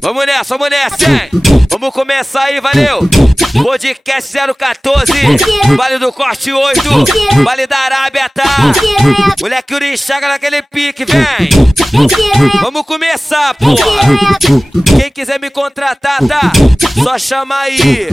Vamos nessa, vamos nessa, hein? Vamos começar aí, valeu! Podcast 014, Vale do Corte 8, Vale da Arábia, tá? Moleque Urichaga naquele pique, vem! Vamos começar, porra! Quem quiser me contratar, tá? Só chama aí!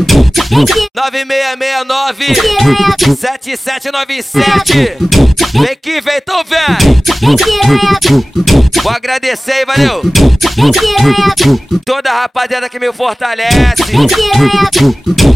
9669 7797 Vem que vem, então vem! Vou agradecer valeu! Toda a rapaziada que me fortalece.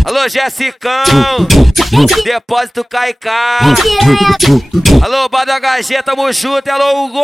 Alô, Jessicão. Depósito Caicá. Alô, Badagagê, tamo junto. Alô, Hugo.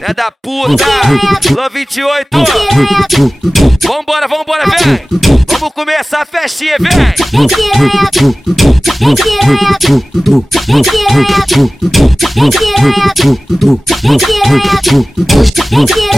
É da puta. Alô, 28. Vambora, vambora, vem. Vamos começar a festinha, vem.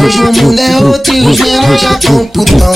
Hoje o mundo é outro e os menores já tão putão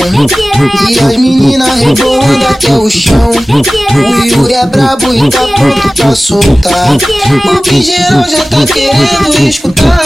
E as meninas rebolando até o chão O Yuri é brabo e tá pronto pra soltar O que geral já tá querendo escutar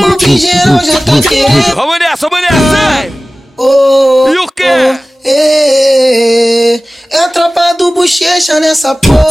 O que geral já tá querendo Vamos nessa, vamos nessa, oh, E o quê? oh, eh, É a tropa do bochecha nessa porra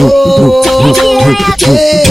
oh, eh,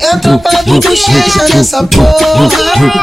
É a tropa do bochecha nessa porra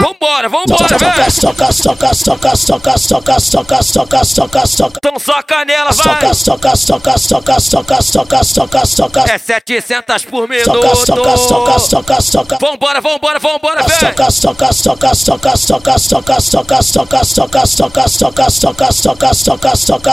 Vambora, vambora, vem. Soca, soca, soca, soca, soca, soca, soca, soca, soca. Então soca nela, vai. Soca, soca, soca, soca, soca, soca, soca, soca. É 700 por Soca, soca, soca, minuto. soca, soca. Vambora, vambora, vambora, vem. Soca, soca, soca, soca, soca, soca, soca, soca, soca, soca, soca, soca, soca, soca, soca,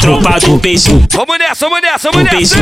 tropa do beijo, Vamos nessa, vamos nessa, vamos nessa!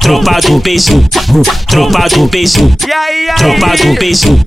tropa do beijo, tropa do beijo, E aí, aí? tropa do beijo,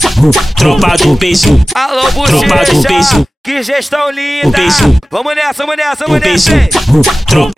tropa do beijo, Alô, Tropa do beijo. Que gestão linda! Vamos nessa, vamos nessa, vamos nessa!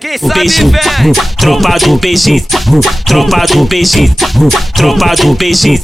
Quem sabe vem! tropa do beijo, tropa do beijo, tropa do beijo.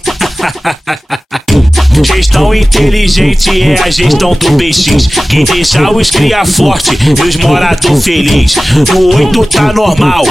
Gestão inteligente é a gestão do PX Que deixa os cria forte e os morador feliz. No 8 tá normal,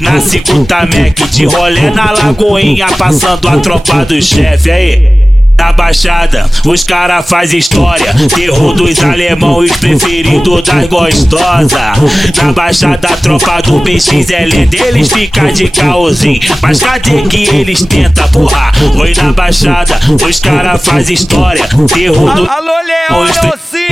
na 5 tá Mac De rolê na lagoinha, passando a tropa do chefe. Aí na baixada, os cara faz história Terror dos alemão, os preferidos das gostosa Na baixada, a tropa do PXL deles fica de caosinho Mas cadê que eles tentam, porra? Foi na baixada, os cara faz história Terror do Alô, Leão,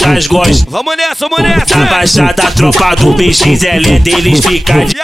das gostas Vamos nessa, vamos nessa! Na baixada, a tropa do PXL deles fica de?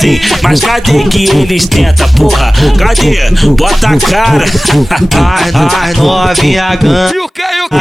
Sim, mas cadê que eles tentam, porra? Cadê? Bota a cara. As, novinha ganha. E o que, e o que?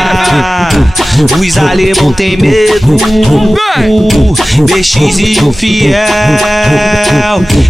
Os alemão tem medo. BX e o fiel.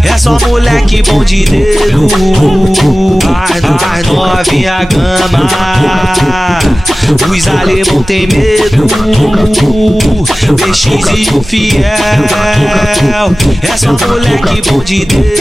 É só moleque bom de dedo. As, novinha gama. Os alemão tem medo. BX e o fiel. É só moleque bom de dedo.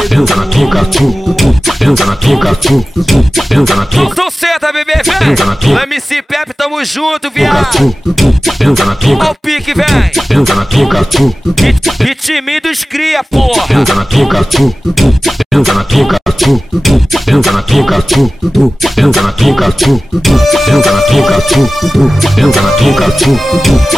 Então senta, vem! MC Pepe, tamo junto, viado! Ó o pique, vem! Ritmidos cria, porra!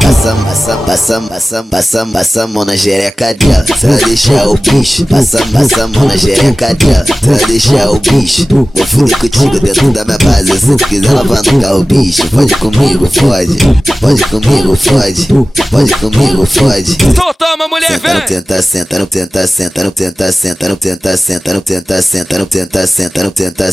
Passa, passa, passa, passa, passa, passa a mão na jereca dela. Deixar o bicho, passa, passa a mão na xereca dela, vai deixar o bicho. Vou fuder contigo dentro da minha base. Se tu quiser lavar no carro, bicho, pode comigo, fode. Pode comigo, fode. Pode comigo, fode. Então toma, mulher, Senta, vem. tenta, senta, não tenta, senta, não tenta, senta, não tenta, senta, não tenta, senta, não tenta, senta, não tenta,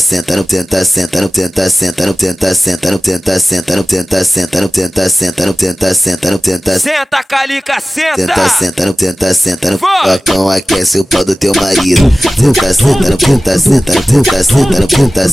senta, não tenta, senta, não tenta, senta, não tenta, senta, não tenta, senta, não tenta, senta, não tenta, senta, não tenta, senta, não tenta, Senta, calica, senta. Tenta, senta, não tenta, senta, não Vai. Facão aquece o pau do teu marido. Senta, senta, senta, senta, não tenta, senta, não tenta,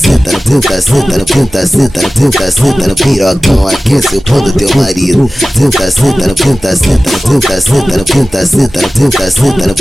senta, não tenta, senta, no pirocão aquece o pau do teu marido. Senta, senta, senta, senta, não tenta, senta, não tenta, senta, não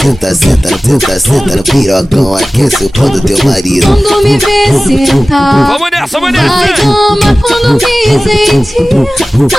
tenta, senta, no pirocão aquece o pau do teu marido. Quando me vê sentar Vamos nessa, vamos Ai, nessa. ama quando me sentir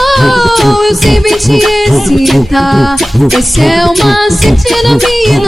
Oh, eu sempre te excitar Esse é o macete da mina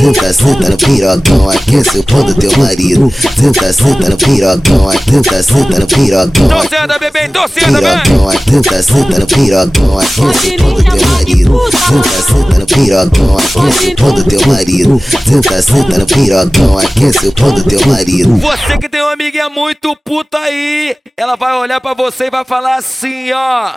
Tenta, senta no pirocão, aquece o pau do teu marido. Tenta, senta no pirocão, tenta, senta no pirocão. Senta, bebê, senta, vem. Pirocão, senta no pirocão, aquece o pau do teu marido. Tenta, senta no pirocão, aquece o pau do teu marido. Tenta, senta no pirocão, aquece o pau do teu marido. Você que tem uma amiguinha muito puta aí, ela vai olhar pra você e vai falar assim, ó.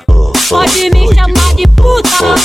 Pode me chamar de puta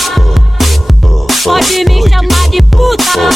Pode me chamar de puta.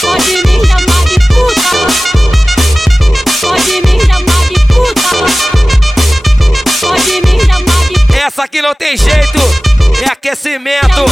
Pode me chamar de puta Pode me chamar de puta Pode me chamar de Essa aqui não tem jeito, é aquecimento.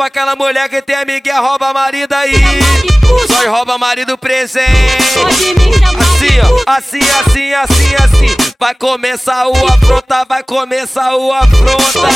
Pra aquela mulher que tem amiguinha rouba marido aí. Só rouba marido presente. Assim, ó, assim, assim, assim, assim. Vai começar o afronta, vai começar o afronta.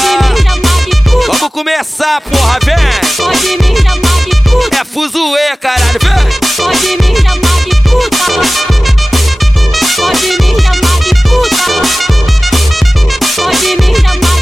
Vamos começar, porra, vem. É fuzuê, caralho, vem. Pode me chamar de puta Pode me chamar de puta Pode me chamar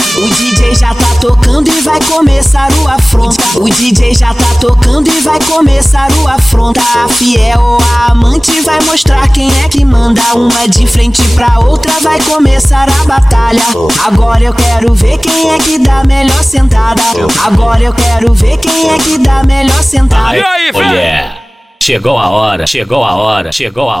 O, DJ já tá tocando e vai começar o afronta. O DJ já tá tocando e vai começar o afronta. A fiel ou a amante vai mostrar quem é que manda. Uma de frente pra outra vai começar a batalha. Agora eu quero ver quem é que dá melhor sentada. Agora eu quero ver quem é que dá melhor sentada. E aí. Mulher, chegou a hora, chegou a hora, chegou a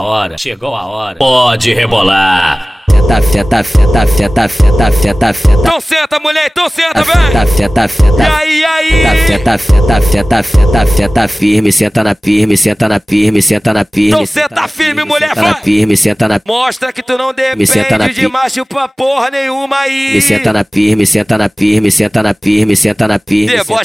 hora, chegou a hora. Pode rebolar. Feta, feta, feta, feta, feta, feta, feta. Então senta, mulher, então senta, Feta, vem. feta, E feta. aí, e Feta, aí? feta, feta, feta, feta, feta firme, senta na firme, senta na firme, senta na firme. Então senta firme, mulher, senta na vai. firme, senta na Mostra que tu não senta depende de macho pra porra nenhuma aí. Me senta na firme, senta na firme, senta na firme, senta na firme, Debocha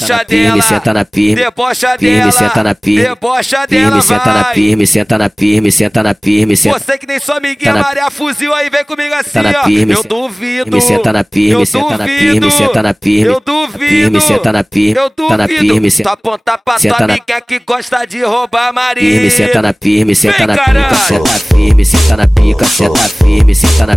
senta firme, dela. senta na firme. Debocha firme, dela. senta na firme. Debocha firme, dela, senta na vai. firme, senta na firme, senta na firme, senta Você que nem sua amiguinha Tá Maria Fuzil aí, vem comigo assim, Tá na ó. firme, eu duvido. firme, senta na firme, eu senta na duvido. firme, senta na firme. Eu duvido. Firme, senta na firme, Eu duvido. tá na firme, Tu apontar pra senta tua na- amiga que gosta de roubar marido. Firme, senta na firme, senta Vem, na pica, senta firme, senta na pica, senta firme, senta na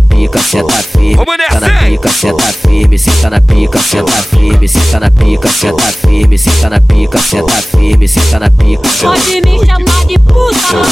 pica, senta firme. Senta na pica, senta firme, senta na pica, senta firme, senta na pica, senta firme, senta na pica, senta firme, senta na pica. Pode me chamar de puta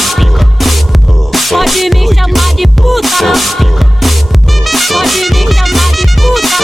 Pode me chamar de puta Pode me chamar de puta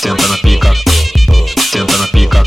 Senta na pica, senta na pica,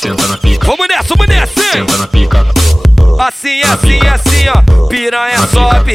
senta na pica, Vamos nessa, vamos nessa. senta na pica, Assim, assim, assim, ó. Piranha sobe,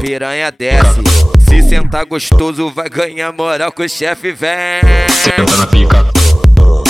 piranha desce. Se sentar gostoso, vai ganhar moral que o chefe vem. senta na pica,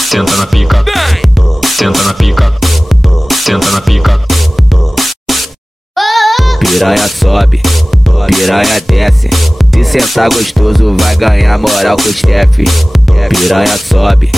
senta na pica, Vem. senta na pica, senta na pica, Piranha sobe, piranha desce. Se sentar gostoso, vai ganhar moral com o chefe. Piranha sobe,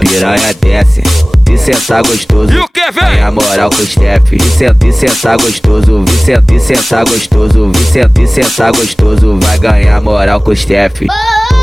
piranha desce. Se sentar gostoso, E o que, vem? ganhar moral com o chefe. E senta- e sentar gostoso, e senta- e sentar gostoso, e senta- e sentar gostoso, vai ganhar moral com o chefe.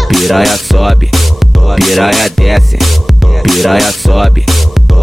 Piranha sobe, piranha desce. Piranha sobe,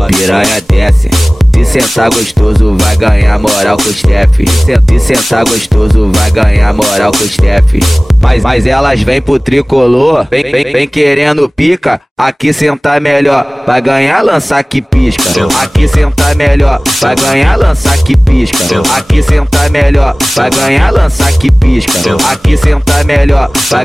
piranha desce. Se sentar gostoso, vai ganhar moral com o chefe. Se sentar gostoso, vai ganhar moral com o chefe. Mas, mas elas vêm pro tricolor, vem, vem, vem querendo pica. Aqui sentar melhor, vai ganhar lançar que pisca. Aqui sentar melhor, vai ganhar lançar que pisca. Aqui sentar melhor, vai ganhar lançar que pisca. Aqui sentar melhor, vai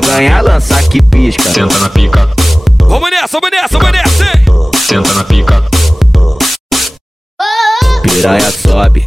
ganhar lançar que pisca. senta na pica, Vamos nessa, vamos nessa, vamos nessa. hein? senta na pica, Piranha sobe,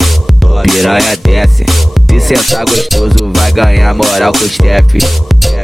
piranha desce. Se sentar gostoso, vai ganhar moral com o Steph.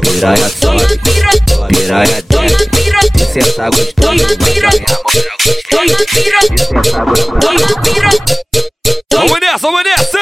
Piranha sobe, piranha desce. Se sentar gostoso, vai ganhar moral com o Steph. Se sentar gostoso, vai ganhar moral com o Steph. Vamos nessa, vamos nessa!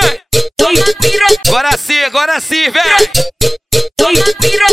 Agora sim, agora sim, véi!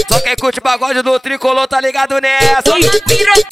Só quem curte pagode do tricolor tá ligado nessa!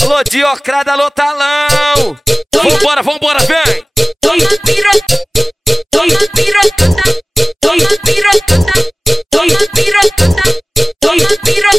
Alô, Diocrada, alô, talão! Vambora, vambora, vem!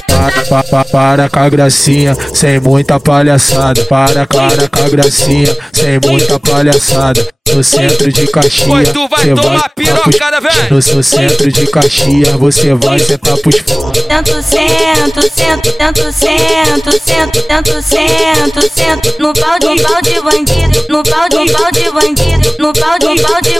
Para, pa, pa, para com a gracinha, sem muita palhaçada. Para, para com a gracinha, sem muita palhaçada. No centro de Pois Caxias, tu vai tomar pirocada, véi! No seu centro de Caxias, você vai sentar pros fora. Tanto sento, sento, tanto sento, sento, tanto sento, sento no pau de pau de bandido, no pau de pau de bandido, no pau de pau de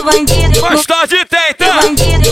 bandido, no Mais tarde tem, tá?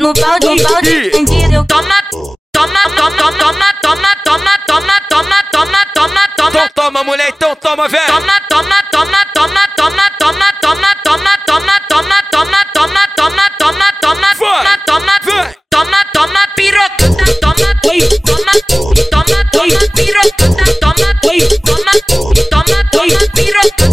no pau de pau de bandido. Toma, toma, toma, toma, toma, toma, toma, toma, toma, toma, toma. Então toma, mulher, então toma, velho. Toma, toma, toma,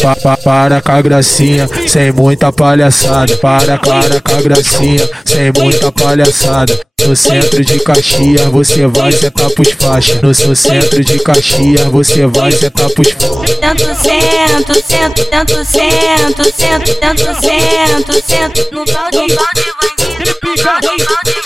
pa, pa, para com a gracinha, sem muita palhaçada. Para, para com a gracinha, sem muita palhaçada. No centro de Caxias, você vai sentar pros faixas. No seu centro de Caxias, você vai sentar pros faixas. Tanto sento, sento, tanto sento, sento, tanto sento, sento no pau de pau de bandido, no pau de pau de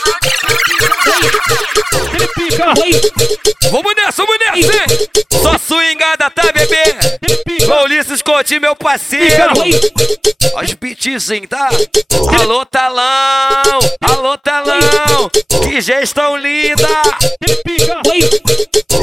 Vamos nessa, vamos nessa! hein? Só swingada, tá, bebê? Com Ulisses Coutinho, meu parceiro! Olha os beatzinhos, tá? Alô, talão! Alô, talão! Que gestão linda!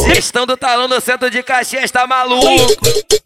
Gestão do talão no centro de Caxias, tá maluco?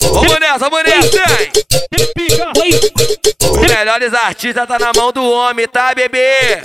Vamos nessa, vamos nessa! hein? Os melhores artistas tá na mão do homem, tá, bebê?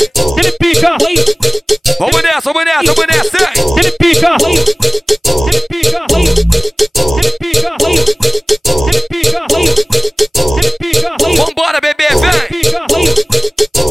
Vamos nessa, vamos nessa, vamos nessa! hein? Ele pica, ele pica, ele pica, Vambora, bebê, vem!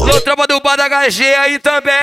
Alô, tropa do Bar HG aí também!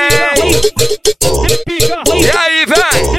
E aí, vem!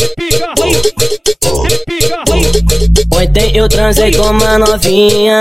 Ontem eu transei com uma novinha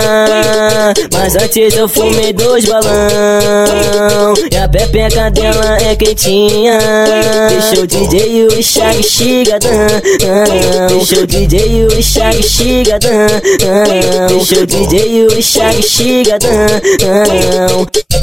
Mas antes eu fumei dois balão E a pepeca dela é quentinha Deixou o DJ e o Chag Chigadão Deixou o DJ e o Chag Chigadão Deixou o DJ e o Chag Chigadão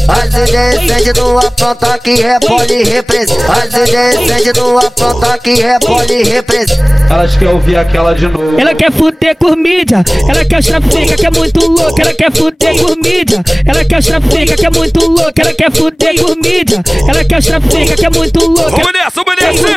As indecentes do apronta que repole representa. As indecentes do apronta que repole representa. Elas querem ouvir aquela de novo. Ela quer fuder com mídia, ela quer trafica que é muito louca, ela quer fuder com mídia, ela quer trafica que é muito louca, ela quer fuder com mídia, ela quer trafica que é muito louca. Vamos nessa, vamos Quer nessa!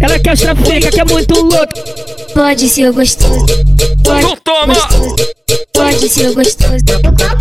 ela quer trafica que é muito louca. Pode ser gostoso, Então toma! pode ser gostoso,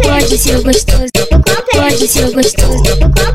pode ser gostoso, pode ser gostoso,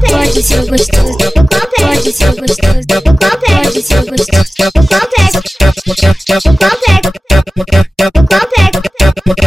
pode ser gostoso, pode ser gostoso, pode ser gostoso.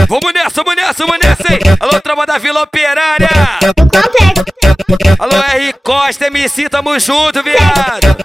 Vamos nessa, vamos nessa, vamos nessa, hein? Alô, tropa da Vila Operária! Alô, R. Costa, MC, tamo junto, viado!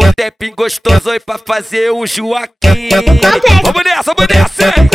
O tempinho gostoso aí pra fazer o Joaquim! Vamos nessa, vamos nessa, hein?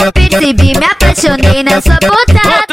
Eu percebi, me apaixonei nessa Alô,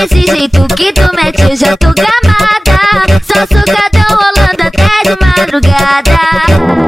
Desse jeito que tu mete, eu já tô gamada. Só sucadão rolando até de madrugada.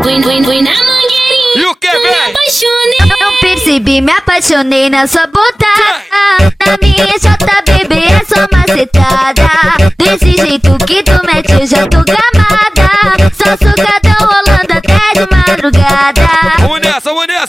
Fui, fui, fui na mangueirinha, E o que, vem? apaixonei. Eu percebi, me apaixonei nessa botada. Na minha JBB é só macetada. Desse jeito que tu mete, eu já tô gamada. Só sucadão rolando até de madrugada. Vamos nessa, vamos nessa!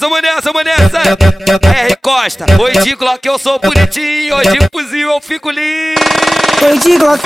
R. Costa, Dico, que eu sou bonitinho, hoje fuzil eu fico lindo! Eu de Glock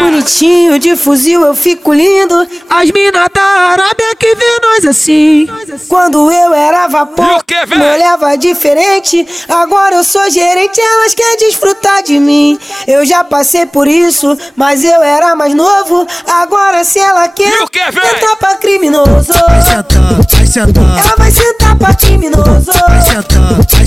bonitinho, de fuzil eu fico lindo. As mina da Arábia que vê nós assim. Quando eu era vapor, me olhava diferente. Agora eu sou gerente, elas querem desfrutar de mim. Eu já passei por isso, mas eu era mais novo. Agora se ela quer, sentar pra criminoso. Vai sentar, vai sentar, Ela vai sentar pra criminoso. vai sentar, vai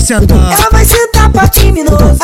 sentar. Ela vai sentar pra criminoso.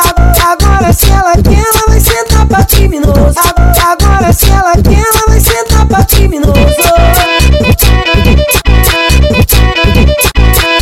Agora se ela quer, ela vai sentar pra criminoso. Agora se ela quer, ela vai sentar pra criminoso.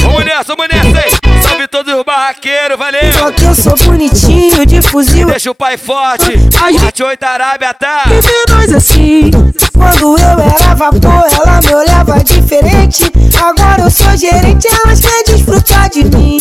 Vamos nessa, vamos nessa aí. Salve todos os barraqueiros, valeu. Só que eu sou bonitinho, de fuzil. Deixa o pai forte. Parte 8 Arábia, tá? Vê nós assim. Quando eu era vapor, ela me olhava diferente. Agora eu sou gerente, elas querem desfrutar de mim.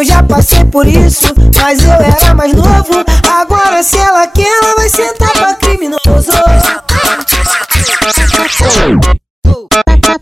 Eu já passei por isso, mas eu era mais novo. Agora se ela quer, ela vai sentar pra criminoso.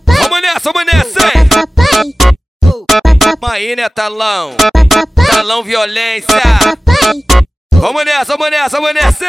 Vamos nessa, vamos nessa. Aí, né, talão? Talão violência. Vamos nessa, vamos nessa, vamos nessa.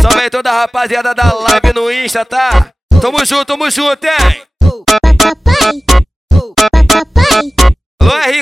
Salve aí toda a rapaziada da live no Insta, tá? Tamo junto, tamo junto, hein?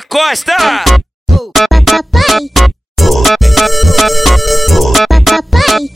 Costa. Papai. Papai.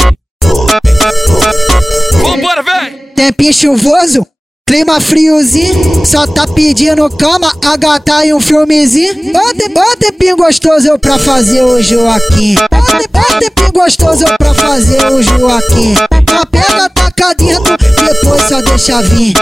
Vambora, vem! Tempinho chuvoso, clima friozinho, só tá pedindo cama, a gata e um filmezinho. Te- ó tempinho gostoso eu pra fazer o Joaquim. Te- ó tempinho gostoso eu pra fazer o Joaquim. A pega taca dentro, depois só deixa vir.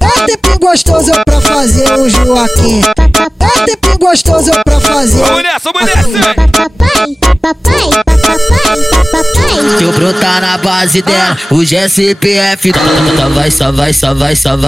Ó tempinho gostoso eu pra fazer o Joaquim. Ó tempinho gostoso eu pra fazer Vamos nessa, vamos nessa! Se eu brotar na base dela, o GSPF Só vai, só vai, só vai, só vai,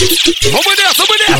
Vamos nessa, vamos nessa!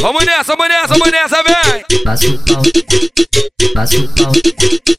Vamos nessa, vamos nessa, vamos nessa, vem!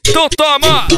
Então toma!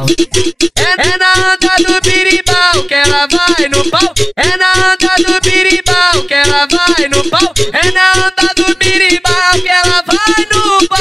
É na onda do birimbau que ela vai no pau. É na onda do birimbau que ela vai no pau. É na onda do birimbau que ela vai no pau.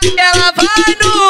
Que ela vai no.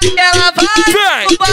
Que ela vai no pau.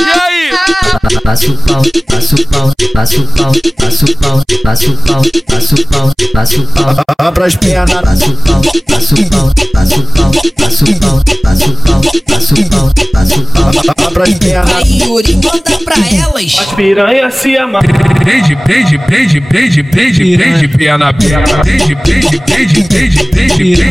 E aí? Passa o pau, passa o pau, passa o pau, passa o pau, passa o pau, passa o pau, passa o pau. Abra as pernas. Passa o pau, passa o pau, passa o pau, passa o pau, passa o pau, passa o pau, passa o pau. Abra as pernas. Aí, Yuri, manda pra elas. As piranha se ama. Prende, prende, prende, prende, prende, prende, perna, perna. Prende, prende, prende, prende, prende.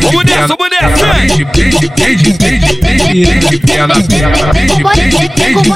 Vamos nessa, vamos nessa! Prende, prende, prende, prende, prende, prende, perna, perna. Prende, prende, prende,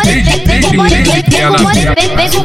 prende, prende, prende, perna, perna.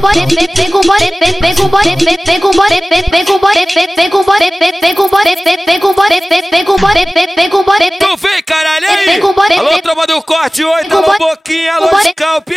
Então vem, caralho, aí! Alô, trova do corte 8, alô, Boquinha, alô, Scalp!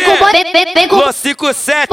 Alô, 57!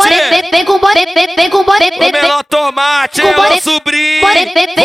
Ô, melhor tomate, alô, sobrinho!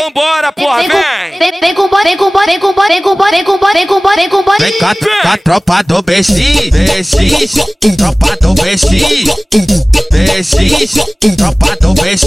Vambora, porra, vem! Vem com bora, vem com bora, vem com bora, vem com bora, vem com bora, vem com bora, vem com bora. Vem com com a tropa do BX, BX, tropa do BX, BX, tropa do BX,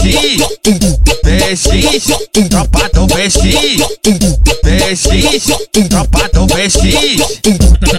BX, tropa do BX, BX, tropa do BX.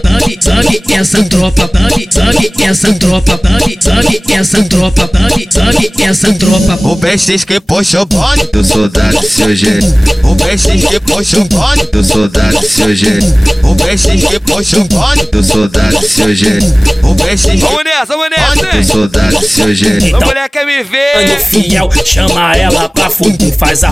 Sabe, sabe essa tropa, sabe, sabe essa tropa, sabe, sabe essa tropa, sabe, sabe essa tropa. O BX que puxa o bonde do soldado seu G. O BX que puxa depois champanhe. Eu sou dado seu jeito. O PX depois champanhe. Eu sou dado seu jeito. O PX Vamos nessa, vamos nessa, Eu sou dado seu jeito. A mulher quer me ver. Mano fiel, chama ela pra fuder. Faz a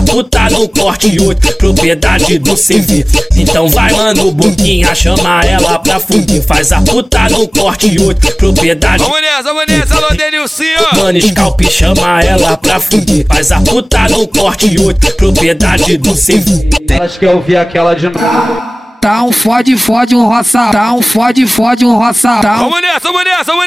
puta no corte 8, propriedade do CV. Então vai, mano, Boquinha, chama ela pra fuder. Faz a puta no corte 8, propriedade. Vamos nessa, vamos nessa, alô Denilcinho. Mano, Scalp, chama ela pra fuder. Faz a puta no corte 8, propriedade do CV. Acho que eu ouvi aquela de novo. Tá um fode, fode um roça. Tá um fode, fode um roça. Tá um Vamos nessa, vamos nessa, vamos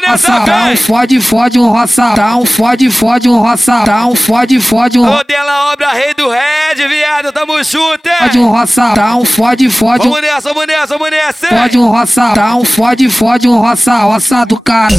nessa. Tá um fode, fode um roça. Tá um fode, fode um roça. Tá um fode, fode um Alô dela, obra rei do Red, viado, tamo junto, fode um roça. Tá um fode, fode um Vamos nessa, vamos nessa, vamos nessa, hein? fode um roça. Tá um fode, fode um roça. Roça do cara.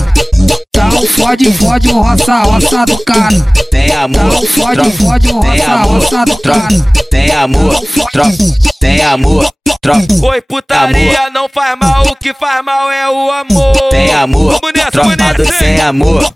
Um fode, fode um roça. Roça do cara. Tem amor, fode, troca. fode Tem roça. amor, Roça do troca. cara. Tem amor, troca. Tem amor, troca. Oi, putaria, não faz mal, o que faz mal é o amor. Tem amor, Vamos nessa, vamos tropa do nessa, sem amor.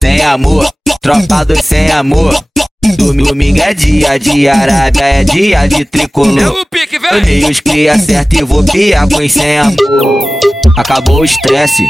Tem amor, tropa do sem amor. Domingo, é dia de Arábia, é dia de tricolor. o pique, Eu dei os cria certo e vou piar com sem amor. Acabou o estresse,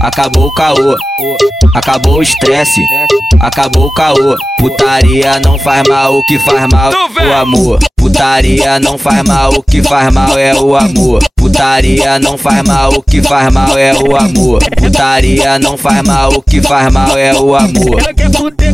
acabou o caô. Acabou o estresse, acabou o caô. Putaria não faz mal, o que faz mal é o amor. Putaria não faz mal, o que faz mal é o amor. Putaria não faz mal, o que faz mal é o amor. Putaria não faz mal, o que faz mal é o amor.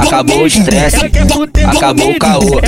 Acabou o estresse, acabou o caô.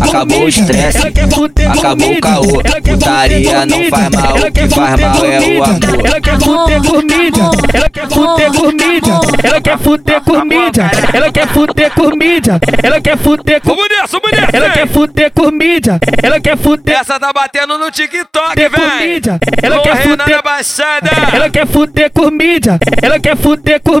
Acabou o estresse, acabou o caô. Putaria não faz mal, o que faz mal é o amor. Ela quer fuder com mídia, ela quer fuder com mídia, ela quer fuder com mídia, ela quer fuder com mídia, ela quer fuder com Vamos nessa, vamos nessa, ela quer fuder com mídia, ela quer fuder Essa tá batendo no TikTok, vem. Mídia, ela quer fuder baixada. ela quer fuder com mídia, ela quer fuder com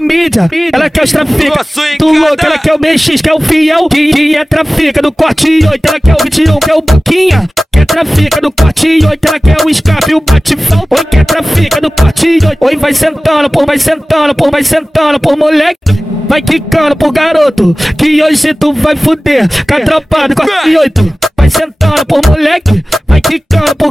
mídia, ela quer os trafica, Ô, swingada. tu louco, ela quer o MX, quer o fiel, que, que é trafica do corte 8, ela quer o 21, quer o Boquinha, quer trafica do corte 8, ela quer o escape, o batifão, oi quer trafica do corte 8, oi vai sentando, por vai sentando, por vai sentando, por moleque, vai quicando por garoto, que hoje tu vai fuder, com a tropa do corte 8, Vai sentando por moleque, vai quicando por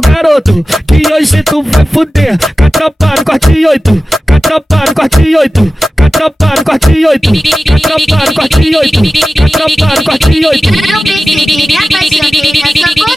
garoto. Que hoje tu vai fuder. Catropado, corte 8. Catropado, corte 8. Catropado, corte 8. Catropado, corte 8. Catropado, corte 8. Eu pensei que me apaixonei nessa boca.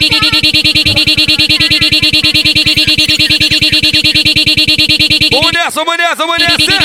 Vamos nessa, vamos nessa, vamos nessa.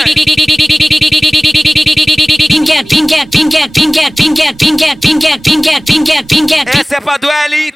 pingue. É, é, é, Essa é pra duelinho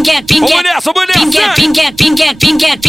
duelita. Vamos nessa, vamos nessa.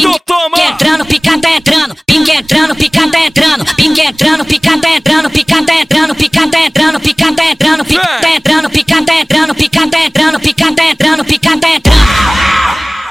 Tu toma. Entrando, picada entrando, pinga entrando, picada entrando, pinga entrando, picada entrando, picada entrando, picada entrando, picada entrando, picada entrando, picada entrando, picada tá entrando, pica tá entrando, pica tá entrando.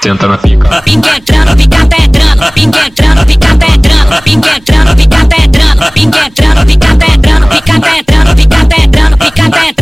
Senta na pica. Pica entrando, pica tá entrando, pica entrando, pica tá entrando, pica entrando, pica tá entrando, pica entrando, pica tá entrando, pica tá entrando, pica tá entrando, pica entrando.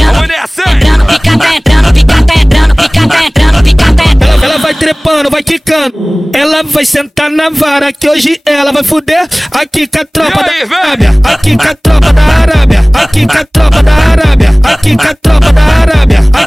Entrando, pica entrando, pica entrando, pica entrando, pica entrando. Ela vai trepando, vai quicando. Ela vai sentar na vara que hoje ela vai fuder aqui com a tropa da Arábia, aqui com a tropa da Arábia, aqui com a tropa da Arábia, aqui com a tropa da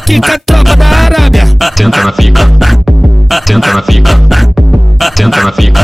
Arábia. Aqui com a tropa da Arábia. Senta na pica. Senta na pica. Senta na pica.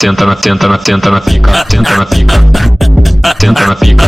Senta na, senta na, senta na pica. Senta na pica. Senta na pica.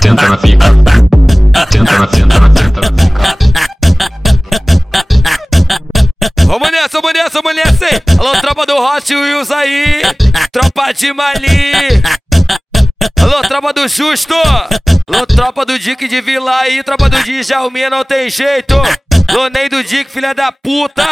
Senta na pica. Senta na, senta na, senta na pica. Vamos nessa, vamos nessa, vamos nessa, hein? Alô, tropa do Hot Wheels aí. Tropa de Mali. Alô, tropa do Justo. Alô, tropa do Dick de Vila aí. Tropa do Djalminha, não tem jeito. Alô, do Dick, filha da puta.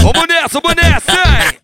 Vamos nessa, vamos nessa, hein?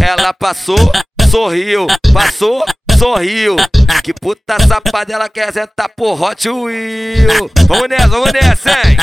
Ela passou, sorriu, passou, sorriu. Que puta safada ela quer sentar por Hot Wheel. Vamos nessa, vamos nessa, hein?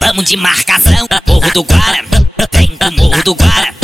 Vamos de marcação, Morro do Guara, tem com Morro do Guara.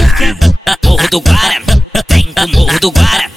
Morro do Guara, tem com Morro do Guara.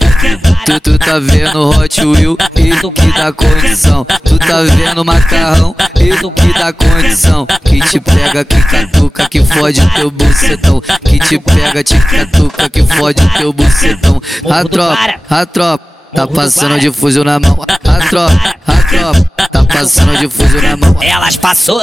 Tu, tu tá vendo Hot Wheel, isso que dá condição. Tu tá vendo macarrão, isso que dá condição. Que te pega, que catuca, que fode o teu bucetão. Que te pega, te catuca, que fode o teu bucetão. A tropa, a tropa. Tá passando de fuzil na mão, a tropa, a tropa, tá passando de fuzil na mão. Elas passou,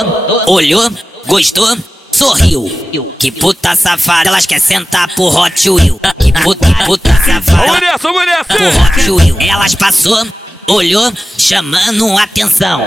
olhou, gostou, sorriu. Que puta safada, elas quer sentar pro Hot Wheel. Que puta, que puta safada. Vamos nessa, vamos nessa. Pro Hot Wheel. Elas passou, olhou, chamando atenção.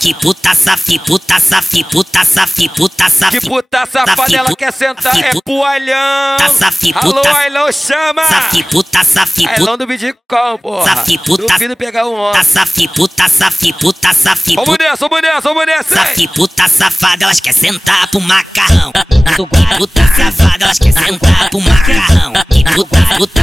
Que puta safi, puta safi, puta safi, puta safi. Que puta safada, ela quer sentar, é pro Ailão. Puta safi, Alô, puta Ailão, chama. Safi, puta safi, Ailão puta do Bidicom, porra. Safi, puta Duvido pegar um homem. Puta safi, puta safi, puta safi, Vamos puta nessa, vamos nessa, vamos nessa. Safi, puta safada, elas quer sentar pro macarrão. Que puta safada, elas quer sentar pro macarrão. Que puta, puta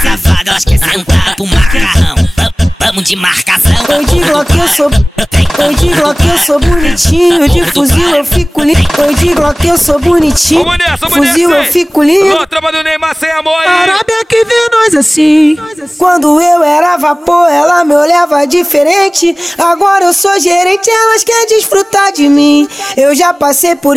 safada, elas quer sentar pro macarrão. Va- Vamos de marcação. Oi de Glock eu sou Oi de Glock eu sou bonitinho De fuzil eu fico lindo Oi de Glock eu sou bonitinho. Vamos nessa, vamos Fuzil nessa. eu fico lindo. Tropa do Neymar sem amor aí. Arábia que vê nós assim. Quando eu era vapor Ela me olhava diferente. Agora eu sou gerente Elas querem desfrutar de mim. Eu já passei por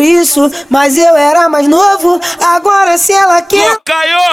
isso Mas eu era mais novo. Agora se ela quer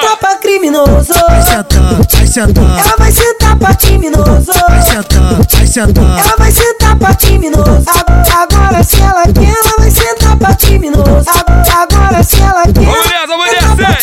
Tropa criminoso. Vai sentar, vai sentar. Ela vai sentar pra criminoso Vai sentar, vai sentar. ela vai sentar pra criminoso. A- Agora se ela quer, ela vai sentar pra criminoso. A- Agora se ela quer, nessa, vamos sentar pra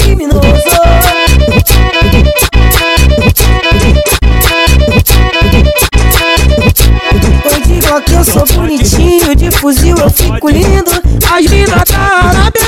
de Glock eu sou bonitinho, de fuzil eu fico lindo. As minas da Arábia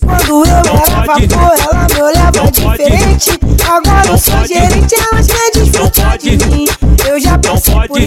Quando eu era vapor, ela me olhava diferente. Agora eu sou gerente, elas querem desfrutar de mim. Eu já passei por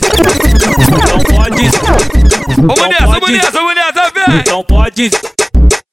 Vamos nessa, vamos nessa, vamos nessa, vem. Então pode.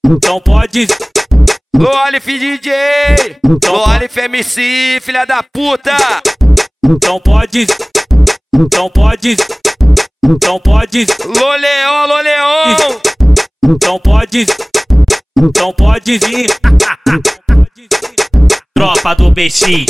Então pode. Loalif DJ. Loalif MC, filha da puta. Então pode. Então pode. Então pode. Loleon, Loleon. Então pode. Então pode vir. Tropa do BX.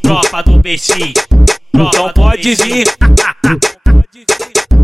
Tropa do BX. Então pode vir.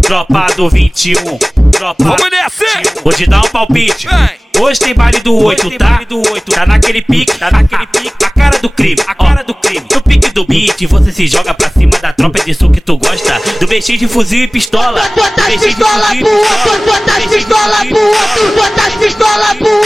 Tropa do 21. Tropa Vamos nessa. Vou te dar um palpite. Hoje tem baile do 8, tá? Tá naquele pique, tá naquele pique. A cara do crime, a cara do crime. No pique do beat, você se joga pra cima da tropa é disso que tu gosta. Do BX de fuzil e pistola. Do BX de fuzil e pistola.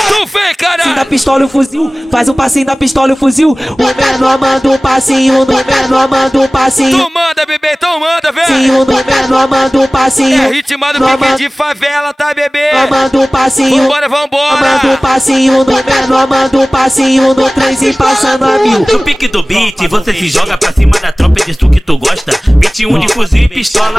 Tu vem, cara. da pistola e o fuzil, faz um passinho da pistola e o fuzil. O menor manda um passinho, do menor manda um passinho. Tu manda, bebê, então manda, vem. Passinho do menor manda um passinho. É ritmado pique de favela, tá, bebê? manda um passinho. Vambora, vambora. Manda um passinho do menor, manda um passinho do trenzinho passando a mil. No pique do beat, você se joga pra cima da tropa é disso que tu gosta. 21 de fuzil e pistola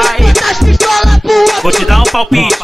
aí. Vou te dar um palpite.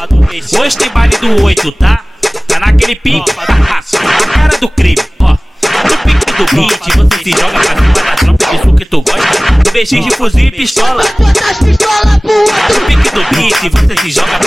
Hoje tem baile do 8, tá? Tá naquele pique. A cara do crime, ó. No pique do beat, você se joga pra cima da tropa é disso que tu gosta. No BX de fuzil e pistola. No pique do beat, você se joga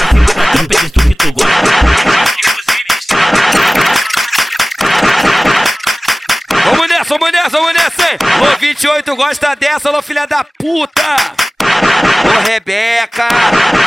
28 gosta dessa, ô filha da puta! Ô Rebeca!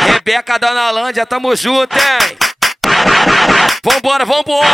Rebeca Dona Lândia, tamo junto, hein? Vambora, vambora!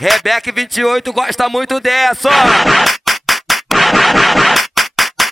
Rebeca 28 gosta muito dessa, ó!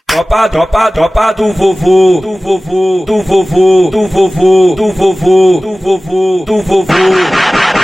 Tropa, tropa, tropa do vovô, do vovô, do vovô, do vovô, do vovô, do vovô, do vovô.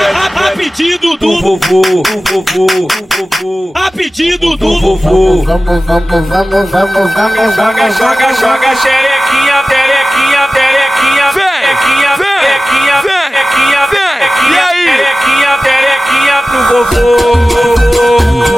A pedido do vovô, do vovô, do vovô. A pedido do vovô. Vamos, vamos, vamos, vamos, vamos, Joga, joga, joga, xerequinha, perequinha, perequinha, perequinha, perequinha, perequinha, perequinha, perequinha, perequinha pro vovô.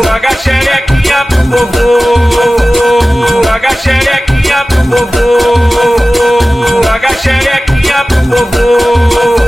Joga xerequinha pro vovô. Joga xerequinha pro vovô. Joga xerequinha pro vovô.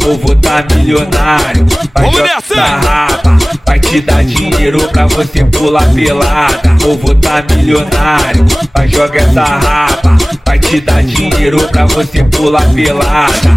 Vovô, vovô tá milionário. Vai Vamos jogar nessa! rapa, vai te dar dinheiro pra você pular pelada. Vovô tá milionário. Vai jogar essa rapa, vai te dar dinheiro pra você pular pelada.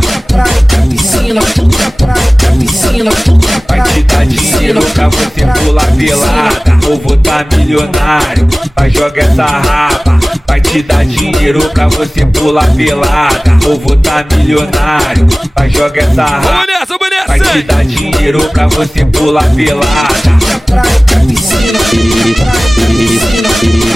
Vai te dar dinheiro pra você pular pelada, ou vou tá milionário. Vai jogar essa raba, vai te dar dinheiro pra você pular pelada, ou vou tá milionário. Vai jogar essa Vamos nessa, vamos nessa. Vai te dar dinheiro pra você pular pelada.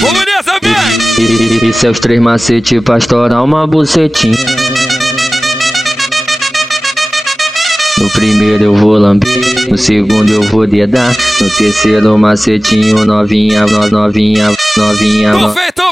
Vamos nessa, vem! Esse é os três macetes pra estourar uma bucetinha. No primeiro eu vou lamber, no segundo eu vou dedar, no terceiro macetinho novinha, no- novinha, novinha,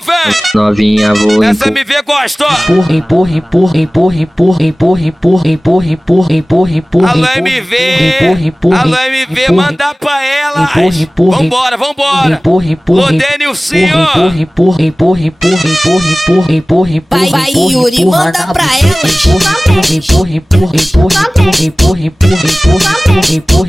vem! novinha vou Essa. MV gosta! Empurra, empurra, empurra, empurra, empurra, empurra, empurra, empurra, empurra, empurra, empurra. Alô, MV! empurra, empurra, Alô, MV, empurra, manda pra elas! empurra, empurra, Vambora, vambora! Empurra, empurra, Sim, empurra, ó! empurra, empurra, empurra, empurra, empurra, empurra, empurra, Vai, vai, empurra, Yuri, empurra manda pra elas. Empurra, empurra, empurra, empurra, empurra, empurra, empurra, empurra, empurra,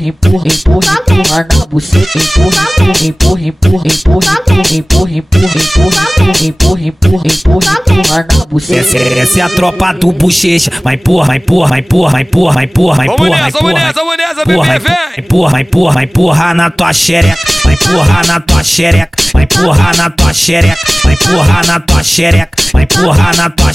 empurra, empurra, empurra na buceta, empurra, empurra, empurra, empurra, empurra, empurra, empurra, empurra, empurra, empurra, empurra, na buceta. Essa, é a tropa do bochecha. Vai empurra, vai empurra, vai empurra, vai empurra, vai empurra, vai empurra, vai empurra. nessa, Empurra, vai empurra, vai empurra, vai empurrar na tua xereca. Vai empurrar na tua xereca. Vai empurrar na tua xereca. Vai empurrar na tua xereca. Vai empurrar na tua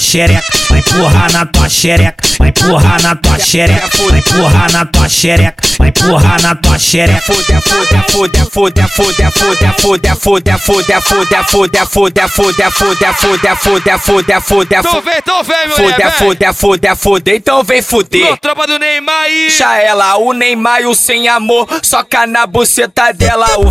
xereca. Vai empurrar na tua xereca. Vai empurrar na tua xereca. Vai empurrar na tua xereca. Vai empurrar na tua xereca. Foda, foda, foda, foda, foda, foda, foda, foda, foda, foda, foda, foda, foda, foda, foda, foda, foda, foda, Então vem, então vem, meu Foda, foda, foda, foda, então vem fuder. Tropa do Neymar aí! Deixa ela, o Neymar e o sem amor. Soca na buceta dela. O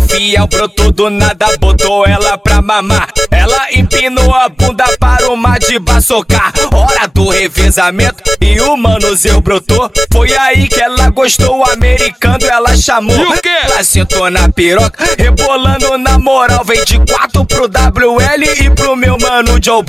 fiel brotou do nada, botou ela pra mamar. Ela empinou a bunda para o mar de socar. Hora do revezamento e o manuzeu brotou. Foi aí que ela gostou, o americano ela chamou. E o quê? Ela sentou na piroca, rebolando na moral. Vem de quatro pro WL e pro meu mano Joe.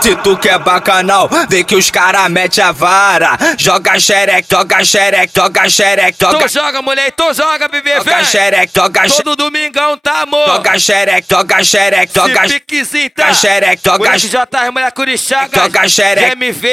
Se tu quer bacanal, vê que os cara mete a vara. Joga xereque, joga xereque, joga xereque, joga Então joga, mulher, então joga, bebê, Joga vem! xereque, joga xereque. Todo domingão tá, amor! Joga xereque, joga xereque, joga Se piquezinho? Joga xereque, joga Moleque já tá, mulher Curixaga. Joga xereque. GMV.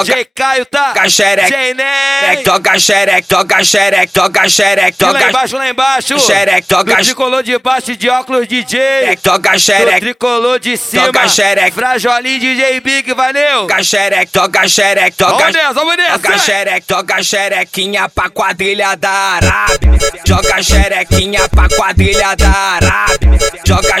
J. Caio, tá? Joga xereque. J. Ney. Joga xereque, joga xereque, joga xereque, E lá embaixo, lá embaixo. Xereque, No tricolor de baixo de óculos DJ. No xereque, tricolor de cima. Joga xereque. Frajolinho DJ Big, valeu. joga xereque, joga xereque, joga Vamos nessa, vamos nessa. Joga xereque, joga xerequinha pra quadrilha da Arábia. Joga xerequinha pra quadrilha da Arábia. Joga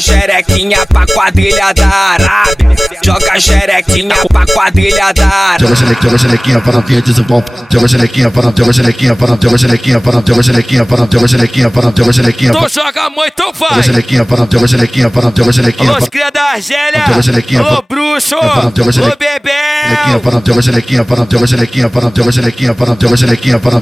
xerequinha pra quadrilha da Arábia. Joga xerequinha pra quadrilha da Arábia. Joga xerequinha, joga xerequinha para novinha de Zubom. Joga xerequinha para joga xerequinha para joga xerequinha para joga xerequinha para joga xerequinha para joga xerequinha Então para joga a mãe, então joga faz. xerequinha para joga xerequinha para joga xerequinha Alô, para os cria da Argélia. Joga xerequinha, Alô, pa- bruxo. para, joga Ô, xerequinha. bebê. xerequinha para joga xerequinha para joga xerequinha para joga xerequinha para joga xerequinha para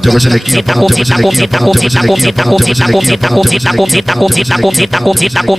joga xerequinha para joga xerequinha para joga xerequinha para joga xerequinha para joga xerequinha para joga xerequinha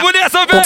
Vamos nessa, velho.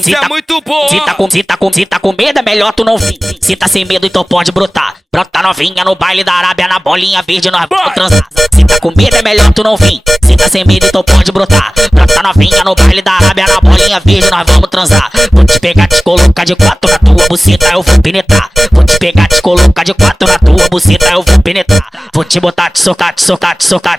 Isso é muito bom. Cita com cita com cita com medo é melhor tu não vir. Se tá sem medo então pode brotar. Brota novinha no baile da Arábia na bolinha verde nós vamos transar. Se tá com medo é melhor tu não vir. Se tá sem medo então pode brotar. Brota novinha no baile da Arábia na bolinha verde nós vamos transar. Vou te pegar, te colocar de quatro na tua buceta eu vou penetrar. Vou te pegar, te colocar de quatro na tua buceta eu vou penetrar. Vou te botar, te socar, te socar, te socar,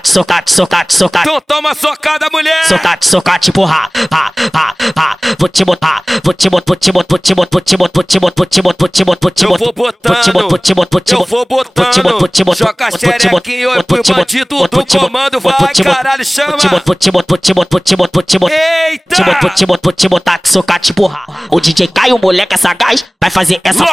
te socar, te socar, te socar. Então toma socada, mulher. Socar, te socar, te empurrar. Pá, pá, pá. Vou te botar, vou te botar, vou te botar, vou te botar, vou te botar, vou te botar, vou te botar, vou te botar, vou te Eu botar. vou botando. Vou te botar, vou te botar, vou te botar. vou. Vou te botar, vou te botar. Joga vou te botar, vou te pro botar, bandido vou do te botar, comando. vou Vai, te botar, caralho, chama. Vou te botar, vou te botar, vou te botar, vou te botar, vou te botar. Eita! Te botar, vou te botar, vou te botar, te socar, te empurrar. O DJ Caio, moleque é sagaz, vai fazer essa Lô,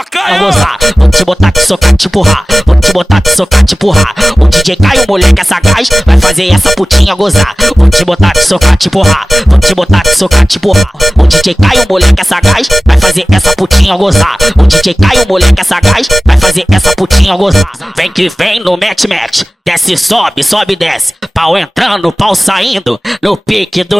Caio! pra gozar. Vou te botar, te socar, te empurrar. Vou te botar, te te socar, te empurrar. O DJ Caio, moleque é sagaz, vai fazer essa putinha gozar. Vou te botar, te socar, te empurrar. Vou te botar, te socar, te empurrar. O DJ Caio, moleque é sagaz, vai fazer essa putinha gozar. O DJ Caio, moleque é sagaz, vai fazer essa putinha gozar. Vem que vem no match match. Desce, sobe, sobe, desce. Pau entrando, pau saindo. No pique do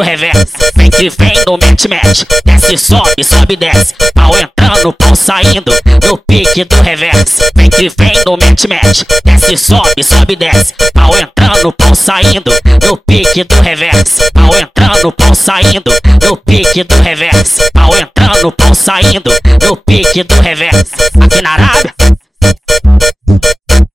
reverso. Vem que vem no match match. Desce, sobe, sobe, desce. Pau entrando, pau saindo. No pique do reverso. Vem que vem no match match. Desce, sobe, sobe, desce. Pau entrando, pau saindo. No pique do reverso. Pau entrando, pau saindo. No pique do reverso. Pau entrando, pau saindo. No pique do reverso. Aqui na Arábia.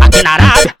Aqui na Arábia.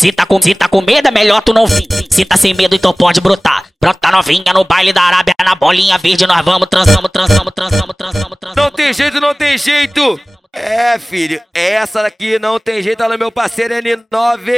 Se tá, com, se tá com medo, é melhor tu não vir. Se tá sem medo, então pode brotar. Brota novinha no baile da Arábia, na bolinha verde, nós vamos, transamos, transamos, transamos, transamos, transamos. Não tem jeito, não tem jeito. É, filho, essa daqui não tem jeito, ela é meu parceiro N9.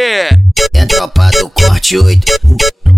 É tropa do corte 8.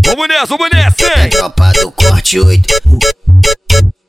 Vamos nessa, vamos nessa, É hein? tropa do corte 8.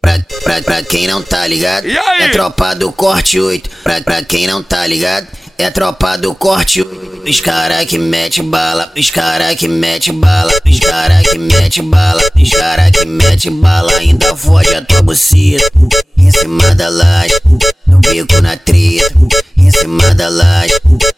Pra, pra, pra quem não tá ligado, E aí? é tropa do corte 8. Pra, pra quem não tá ligado, é tropa do corte 8. Os cara que mete bala, os cara que mete bala, os cara que mete bala, os cara que mete bala, ainda fode a tua buceta. Em cima da laje, no bico na treta. Em cima da laje,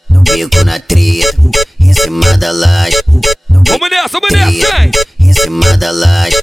no bico na treta. Em cima da laje, no bico Vamos nessa, vamos nessa, hein? em cima da laje,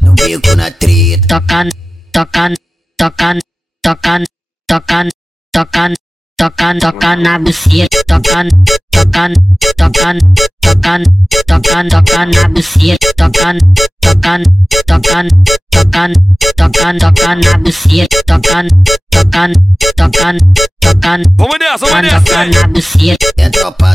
no bico na treta. Tocan, tocan, tocan, tocan, tocan, tocan, tocan, tocan na buceta. Tocan, tocan, tocan, tocan, tocan, tocan na buceta. Tocan, tocan, tocan, tocan, tocan, tocan na buceta. Tocan, tocan, tocan, tocan, Vamos nessa, vamos tocan, nessa, na buceta. É tropa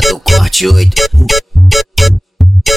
do corte 8.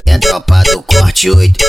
É tropa do corte 8.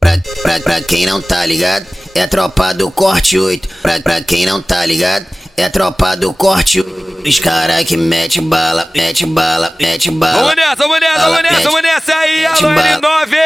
Pra, pra, pra quem não tá ligado, é tropa do corte 8. Pra, pra quem não tá ligado, é tropa do corte 8. Os cara que mete bala, mete bala, mete bala. Vamos nessa, vamos nessa, vamos nessa, vamos nessa aí, alô N9!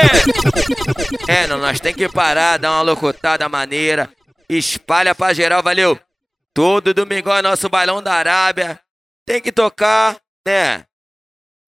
É, não, nós tem que parar, dar uma locutada maneira. Espalha pra geral, valeu? Todo domingão é nosso bailão da Arábia. Tem que tocar, né?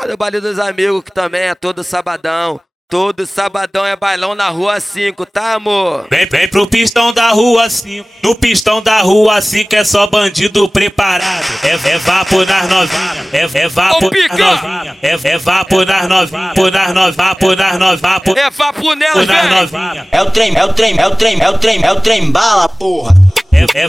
Olha o baile dos amigos que também é todo sabadão. Todo sabadão é bailão na rua 5, tá, amor? Vem, vem pro pistão da rua 5. No pistão da rua 5 é só bandido preparado. É, é vapo nas novinhas. É, é vapo nas novinhas. É, é vapo nas novinhas. Por nas novinhas. Vapo nas novinhas. É vapo nela, por nas velho! É o trem, é o trem, é o trem, é o trem, é o trem bala, porra. É, é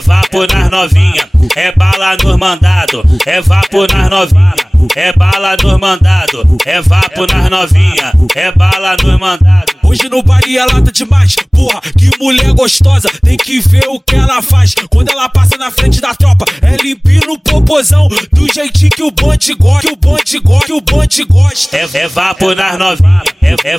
vapo nas novinhas. É bala nos mandado. É vapo nas novinhas. É bala nos mandado. É vapo nas novinhas. É bala nos mandado. Hoje no baile ela tá demais, porra, que mulher gostosa, tem que ver o que ela faz. Quando ela passa na frente da tropa, é limpinho no popozão, do jeitinho que o bonde gosta, que o bonde gosta, que o bonde gosta. É, é vapo nas novinhas. É, é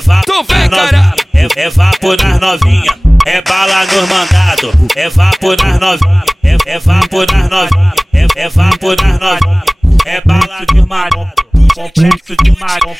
vapo Tu vem, nas cara. novinhas. É, é vapo nas novinhas. É bala nos mandado. É vapo nas novinhas. É, é vapo nas novinhas. É, é vapo nas novinhas. É bala nos mandado. Complexo de marrom,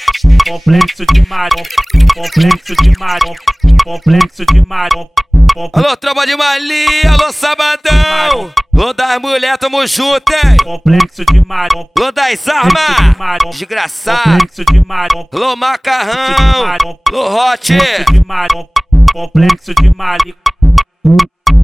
complexo de marrom, complexo de marrom, complexo de marrom. Alô, tropa de Mali, alô, sabadão! Alô das mulher, tamo junto, hein? Complexo de marrom, Alô das armas! Desgraçado! complexo de marrom, Alô, macarrão! Alô, hot! complexo de marrom, complexo de marrom.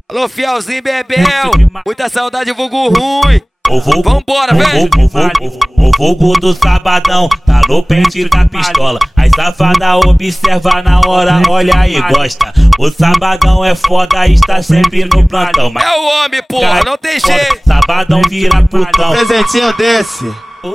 Alô, fielzinho bebel! Muita saudade, vulgo ruim! O vulgo, Vambora, o vem! vulgo, o vulgo, o vulgo do sabadão tá no pente da pistola. As safada observa na hora, olha e gosta. O sabadão é foda, está sempre no plantão. Mas É o homem, porra, não tem jeito! sabadão vira putão. Presentinho desse.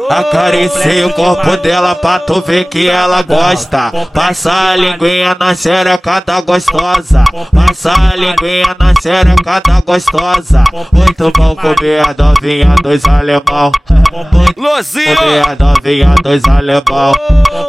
Acariciei o corpo dela pra tu ver que ela gosta. Passa a linguinha na xereca da gostosa. Passa a linguinha na xereca da gostosa. Muito bom comer a novinha dos alemão. Lozinho! comer a novinha dos alemão.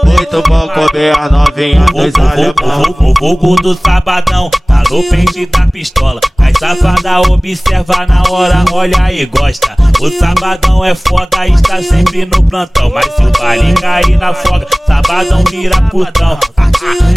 Muito bom comer a novinha dos alemão. o vulgo, o vulgo do sabadão no pente da pistola. As safada observa na hora, olha e gosta. O sabadão é foda, está sempre no plantão. Mas se o baile cair na folga, sabadão vira putão.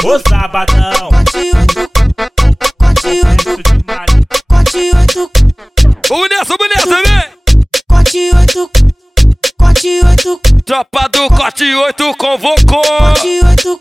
O sabadão. Vamos nessa, vamos nessa, vem! Corte 8, Corte 8, Tropa do corte 8 convocou. corte 8,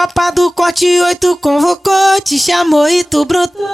Tropa do corte 8 convocou, te chamou e tu brotou.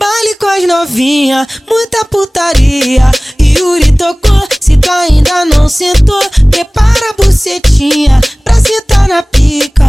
Baile com as novinha, muita putaria. Yuri tocou, se tu ainda não sentou, prepara a bucetinha pra sentar na pica.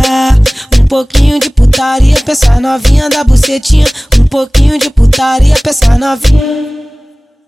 Um pouquinho de putaria, essa novinha da bucetinha. Um pouquinho de putaria, essa novinha.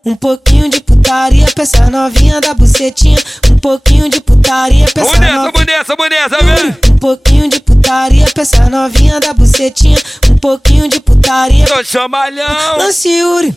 Um pouquinho de putaria pra essa novinha da bucetinha. Um pouquinho de putaria pra essa novinha. vamos nessa, vamos nessa, vem. Um pouquinho de putaria pra essa novinha da bucetinha. Um pouquinho de putaria. Tô chamalhão. Lance Yuri.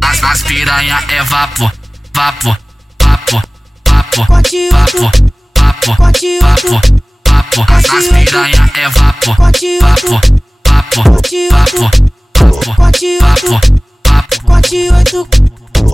As, as piranha é vapor, vapor, vapor, vapor, Corte vapor, vapor, Corte vapor, vapor. As, as piranha é vapor, Corte vapor, vapor, vapor, vapor, vapor. 48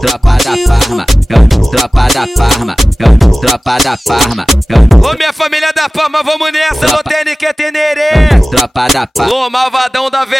Tropa da Parma, eu, tropa da Parma, eu, tropa da Parma, eu, Ô minha família da Palma, vamos nessa, no TNQ Tenerê. tropa da Parma. Ô malvadão da VO.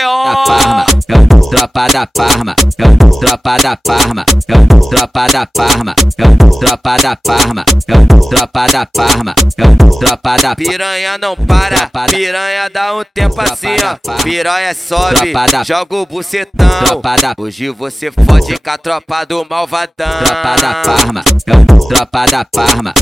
Tropa da Parma, eu, tropa da Parma, eu, tropa da Parma, eu, tropa da Parma, eu, tropa da Parma, eu, tropa da Piranha não para, piranha dá um tempo assim, ó. Piranha sobe, joga o bucetão. Hoje você fode com a tropa do malvadão. Tropa da Parma, eu, tropa da Parma,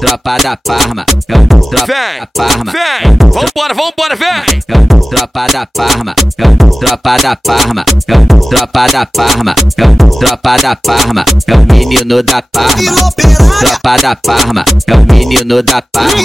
tropa da Parma, eu, tropa Vem, da Parma, vem, vambora, vambora, vem. eu, tropa da Parma, eu, tropa da Parma, eu, tropa da Parma, eu, tropa da Parma, é o menino da Parma, tropa da Parma, é o menino da Parma,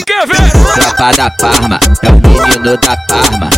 tropa da Parma, é o menino da Parma,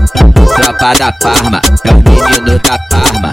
tropa da Parma, é o menino da Parma.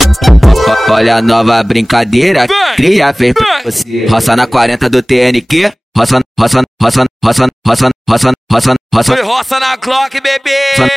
Olha a nova brincadeira, cria fez pra você. Roça na 40 do TNQ, Hassan, Hassan, Hassan, Hassan, Hassan, Hassan. Roça, Foi roça na Glock, bebê.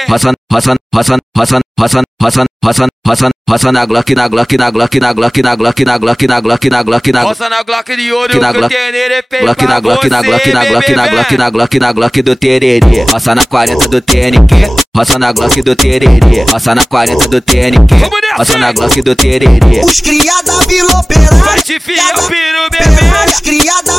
roça, roça, roça, roça, roça, roça, roça, roça, roça na Glock, na Glock, na Glock, na Glock, na Glock, na Glock, na Glock, na Glock, na Glock. Na Glock de ouro, Que na Glock- fez Glock pra na Glock, na Glock, na Glock, na. Glock, na Glock, na Glock do Tererê. Roça na 40 do TNQ, roça na Glock do Tererê. Roça na 40 do TNQ, roça na Glock do Tererê. Os criada Vila Operária. Vai te fiar o peru, bebê. Os criada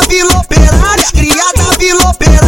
Vila Operária. Criada Vila Operária.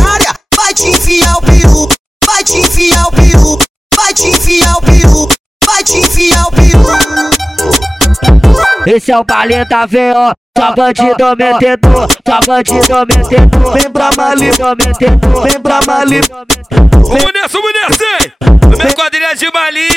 Vai te enfiar o peru. Vai te enfiar o peru. Vai te enfiar o peru. Vai te enfiar o peru. Esse é o baile da VO, só bandido metedor, só bandido metedor. Vem pra Mali, metedor, vem pra Mali. Vamos nessa, vamos nessa, hein? No meu quadrilha de Mali.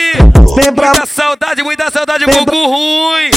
Muita saudade, muita saudade, Gugu ruim.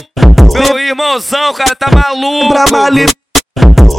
Meu irmãozão, cara, tá maluco. Vem pra Mali.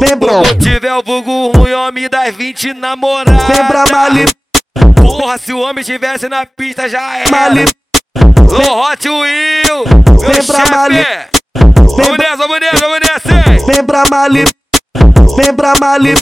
Vem, bro. Se tiver o bugo ruim, homem das 20 namoradas. Vem pra Mali. Porra, se o homem estivesse na pista, já era. Mali. Lô Hot Will, chefe. Mali. Vamos nessa, vamos nessa, vamos nessa, pra Mali. Vem pra Mali.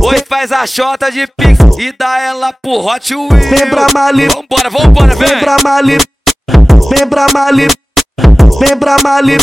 Oi, faz a chota de pix e dá ela pro Hot Will. Vem pra Mali. Vambora, vambora, vem. Vem pra Mali. Vem pra Mali. Vem pra Mali.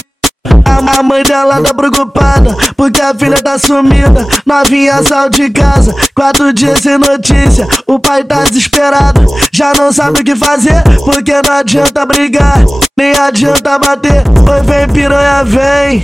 A mãe dela tá preocupada porque a filha tá sumida. Novinha saiu de casa, quatro dias sem notícia. O pai tá desesperado, já não sabe o que fazer. Porque não adianta brigar, nem adianta bater. Oi, vem piranha, vem.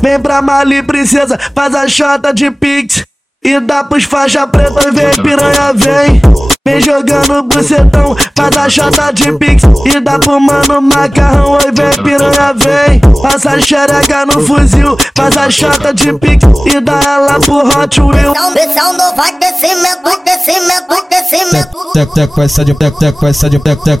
Vem pra Mali, princesa, faz a chota de pix. E dá pros faixa preta, vem piranha, vem. Vem jogando bucetão, faz a chota de pix. E dá pro mano macarrão, oi, vem piranha, vem. Passa a xereca no fuzil, faz a chota de pix. E dá ela pro Hot Wheel. Descendo, vai descimento, descimento, descimento. Tec, tec, com essa de tec, tec, com essa de tec, tec,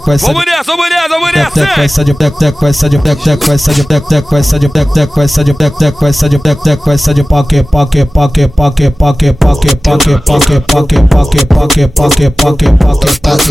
com essa de Vamos nessa, vamos nessa, vamos tec, tec, com nessa. essa de tec, tec, com essa de tec, tec, com essa de tec, tec, com essa de tec, tec, com essa de tec, tec, com essa de tec, tec, com essa de poque, poque, poque, poque, poque, poque, poque, poque, poque, poque, poque, poque, poque, poque, poque,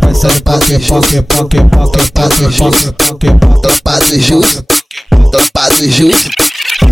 com essa poque, poque, poque, poque, poque, poque, poque, poque. Justo,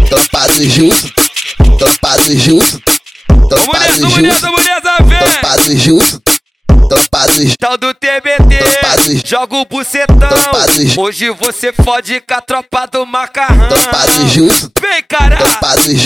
topado justo, topado justo, Vamos nessa, topado vamos nessa, justo, vamos nessa, vem. topado justo, topado justo. Tal do TBT, joga o bucetão. Hoje você fode com a tropa do macarrão. Topado justo, Vem, cara. topado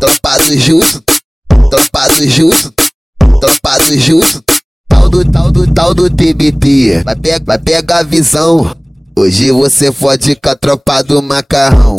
topado justo, topado justo, topado justo. Tal do tal do tal do TBT, vai pegar vai pegar a visão. Hoje você fode com a tropa do macarrão.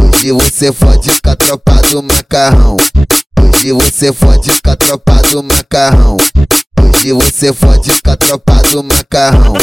Hoje você fode com a tropa do macarrão. Hoje você fode com a tropa do macarrão. Hoje você fode com a tropa do macarrão.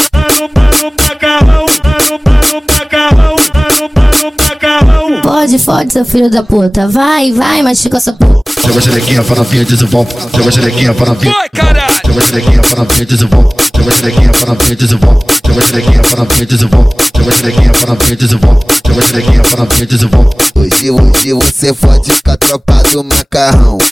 Fode, fode, seu filho da puta. Vai, vai, machuca essa puta. Joga a xerequinha para novinha desenvolve. Joga a xerequinha para novinha. Vai, caralho! Joga a xerequinha para novinha desenvolve. Joga a xerequinha para novinha desenvolve. Joga a xerequinha para novinha desenvolve. Joga xerequinha para novinha desenvolve. Joga xerequinha para novinha desenvolve. Hoje, hoje você fode com a tropa do macarrão.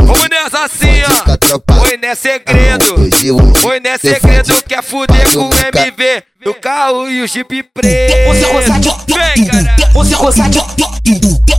Vamos nessa assim, ó. Foi não é segredo. Foi não é segredo. Quer fuder com o MV do carro e o Jeep preto. Você consegue, Vem, cara. você consegue,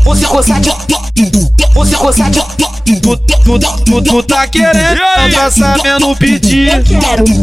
você consegue, você consegue. Tu, tu, tu, tu tá querendo, não tá sabendo pedir.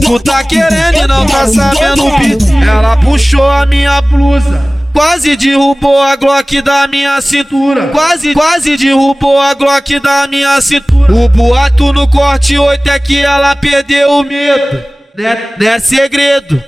Tu tá querendo e não tá sabendo pedir. Ela puxou a minha blusa. Quase derrubou a Glock da minha cintura. Quase, quase derrubou a Glock da minha cintura. O boato no corte 8 é que ela perdeu o medo. Né, não é segredo.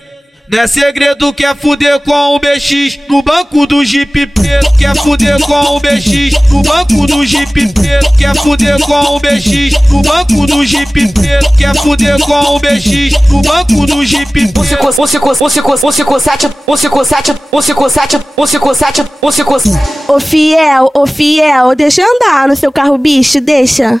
Não é segredo, quer fuder com o BX no banco do Jeep preto. Quer fuder com o BX no banco do Jeep preto. Quer fuder com o BX no banco do Jeep preto. Quer fuder com o BX no banco do Jeep Você preto. cons, você cons, você cons, você consegue, você consegue, você consegue, você consegue, você consegue. Ô fiel, ô fiel, deixa andar no seu carro, bicho, deixa.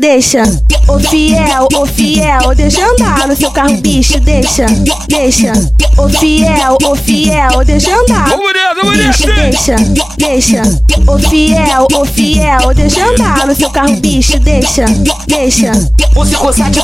Deixa, ô fiel, ô fiel, deixa andar no seu carro, bicho, deixa, deixa, ô fiel, ô fiel, deixa andar, Vamos nessa, vamos bicho, nessa. deixa, deixa, ô fiel, ô fiel, deixa andar no seu carro, bicho, deixa, deixa. Você consegue,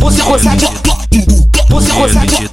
você consegue, você consegue,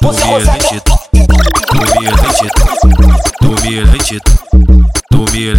você consegue.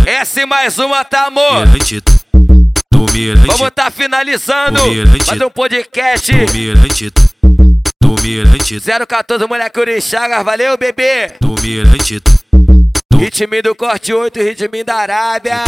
Essa e mais uma, tá, amor? Vamos tá finalizando. Fazer um podcast. 014, moleque Urixagas. Valeu, bebê. Ritmo do corte 8, ritmo da Arábia.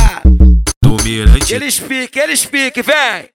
Eles piquem, eles piquem, vem.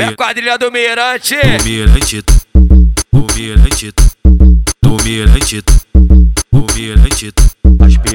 É a quadrilha do Mirante.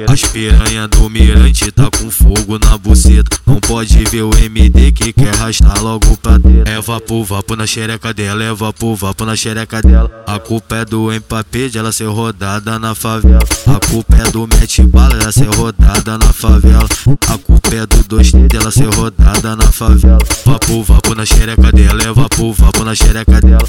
As piranha do mirante tá com fogo na buceta. Não pode ver o MD que quer arrastar logo pra dentro. É vapo, vapo na xereca dela, é vapo, vapo na xereca dela. A culpa é do empapê de ela ser rodada na favela. A culpa é do mete bala dela ser rodada na favela. A culpa é do 2T dela ser rodada na favela. Vapo, vapo na xereca dela, é vapo, vapo na xereca dela.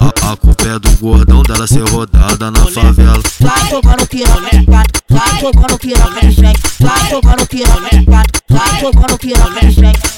A, a culpa é do gordão dela ser rodada na favela. Vai jogando quatro, vai jogando sete, vai jogando de vai jogando de.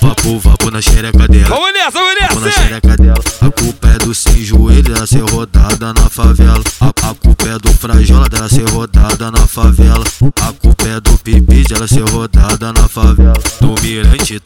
Vapo, vapo na xereca dela. Vamos nessa, vamos Vapo na nessa. xereca dela. A culpa é do sem joelho dela ser rodada na favela. A, a culpa é do frajola dela ser rodada na favela. A culpa é do pipi dela ser rodada na favela. Do mirante,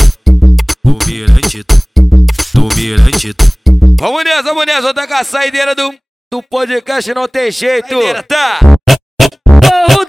do mirante, do mirante. Vamos nessa, vamos nessa. Outra com a saideira do, do podcast não tem jeito. Tá. Morro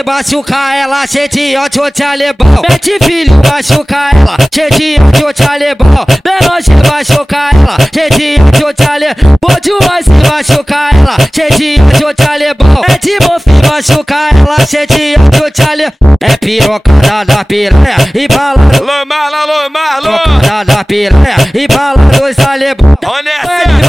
o que? PT machuca ela, cheio de ódio de alemão. Mete filho, machuca ela, cheio de ódio de alemão. Menor de machuca ela, cheio de ódio de alemão. Pode mais machuca ela, cheio de de alemão. É de mofi machuca ela, cheio de de alemão. É pirocada da piranha e bala alô, Marlon. Pirocada da piranha e bala dos alemão. Vamos nessa. Ele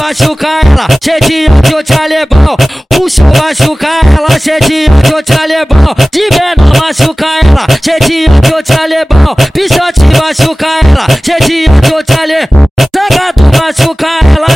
machuca ela, cheio de de alemão. Puxa, machuca ela, cheio de de alemão. De menor machuca ela, cheio de de alemão. Pichote machuca ela, cheio de de alemão. Machuca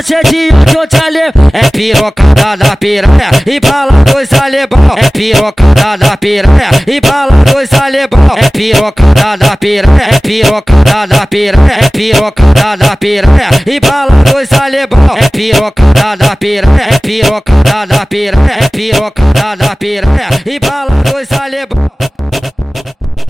cheio de ódio de alemão. É pirocada da piranha e bala dos alemão. É pirocada da piranha e bala dos alemão. É pirocada da piranha, é pirocada da piranha, é pirocada da piranha e bala dos alemão. É pirocada da piranha, é pirocada da piranha, é pirocada da piranha e bala dos alemão.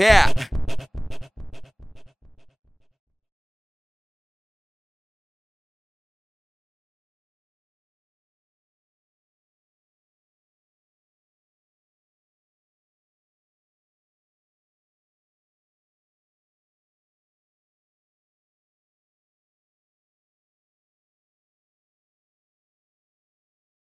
É.